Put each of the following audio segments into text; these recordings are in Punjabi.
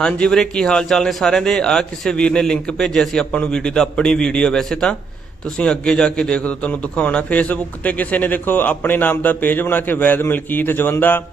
ਹਾਂਜੀ ਵੀਰੇ, ਕੀ ਹਾਲ ਚਾਲ ਨੇ ਸਾਰਿਆਂ ਦੇ? ਆ ਕਿਸੇ ਵੀਰ ਨੇ ਲਿੰਕ ਭੇਜਿਆ ਸੀ ਆਪਾਂ ਨੂੰ ਵੀਡੀਓ ਦਾ, ਆਪਣੀ ਵੀਡੀਓ ਵੈਸੇ ਤਾਂ। ਤੁਸੀਂ ਅੱਗੇ ਜਾ ਕੇ ਦੇਖ ਲਓ ਤੁਹਾਨੂੰ ਦਿਖਾਉਣਾ। ਫੇਸਬੁੱਕ ਤੇ ਕਿਸੇ ਨੇ ਦੇਖੋ ਆਪਣੇ ਨਾਮ ਦਾ ਪੇਜ ਬਣਾ ਕੇ, ਵੈਦ ਮਲਕੀਤ ਜਵੰਦਾ।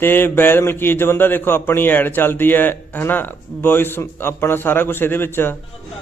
ਤੇ ਵੈਦ ਮਲਕੀਤ ਜਵੰਦਾ ਦੇਖੋ, ਆਪਣੀ ਐਡ ਚੱਲਦੀ ਹੈ, ਹਨਾ? ਵੌਇਸ ਆਪਣਾ ਸਾਰਾ ਕੁਝ ਇਹਦੇ ਵਿੱਚ। ਆ।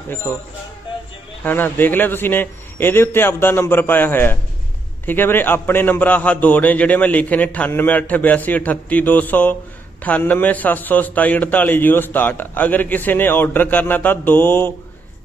ਦੇਖੋ। ਹਨਾ? ਦੇਖ ਲਿਆ ਤੁਸੀਂ ਨੇ? ਇਹਦੇ ਉੱਤੇ ਆਪਦਾ ਨੰਬਰ ਪਾਇਆ ਹੋਇਆ ਹੈ। ਠੀਕ ਹੈ ਵੀਰੇ? ਆਪਣੇ ਨੰਬਰ ਆਹ ਦੋ ਨੇ, ਜਿਹੜੇ ਮੈਂ ਲਿਖੇ ਨੇ 9882838200 9877274867 ਅਗਰ ਕਿਸੇ ਨੇ ਆਰਡਰ ਕਰਨਾ ਤਾਂ ਦੋ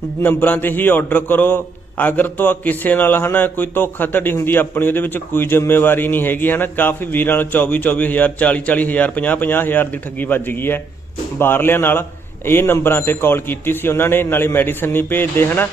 ਨੰਬਰਾਂ ਤੇ ਹੀ ਆਰਡਰ ਕਰੋ ਅਗਰ ਤੋਂ ਕਿਸੇ ਨਾਲ ਹਨਾ ਕੋਈ ਧੋਖਾ ਧੜੀ ਹੁੰਦੀ ਆਪਣੀ ਉਹਦੇ ਵਿੱਚ ਕੋਈ ਜ਼ਿੰਮੇਵਾਰੀ ਨਹੀਂ ਹੈਗੀ ਹਨਾ ਕਾਫੀ ਵੀਰਾਂ ਨਾਲ 24 24000 40 40000 50 50000 ਦੀ ਠੱਗੀ ਵੱਜ ਗਈ ਹੈ ਬਾਹਰਲਿਆਂ ਨਾਲ ਇਹ ਨੰਬਰਾਂ ਤੇ ਕਾਲ ਕੀਤੀ ਸੀ ਉਹਨਾਂ ਨੇ ਨਾਲੇ ਮੈਡੀਸਨ ਨਹੀਂ ਭੇਜਦੇ ਹਨਾ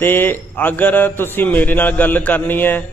ਤੇ ਅਗਰ ਤੁਸੀਂ ਮੇਰੇ ਨਾਲ ਗੱਲ ਕਰਨੀ ਹੈ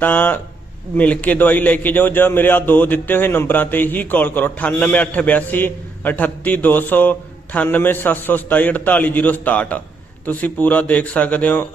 ਤਾਂ ਮਿਲ ਕੇ ਦਵਾਈ ਲੈ ਕੇ ਜਾਓ ਜਾਂ ਮੇਰੇ ਆ ਦੋ ਦਿੱਤੇ ਹੋਏ ਨੰਬਰਾਂ ਤੇ ਹੀ ਕਾਲ ਕਰੋ। 9882 38200 9877248067 ਤੁਸੀਂ ਪੂਰਾ ਦੇਖ ਸਕਦੇ ਹੋ।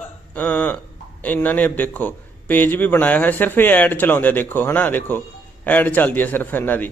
ਇਹਨਾਂ ਨੇ ਦੇਖੋ, ਪੇਜ ਵੀ ਬਣਾਇਆ ਹੋਇਆ, ਸਿਰਫ ਇਹ ਐਡ ਚਲਾਉਂਦੇ ਆ, ਦੇਖੋ, ਹਨਾ, ਦੇਖੋ। ਐਡ ਚੱਲਦੀ ਹੈ ਸਿਰਫ ਇਹਨਾਂ ਦੀ।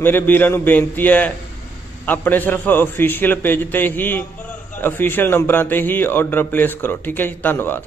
ਮੇਰੇ ਵੀਰਾਂ ਨੂੰ ਬੇਨਤੀ ਹੈ, ਆਪਣੇ ਸਿਰਫ ਅਫੀਸ਼ੀਅਲ ਪੇਜ ਤੇ ਹੀ ਅਫੀਸ਼ੀਅਲ ਨੰਬਰਾਂ ਤੇ ਹੀ ਆਰਡਰ ਪਲੇਸ ਕਰੋ, ਠੀਕ ਹੈ ਜੀ? ਧੰਨਵਾਦ।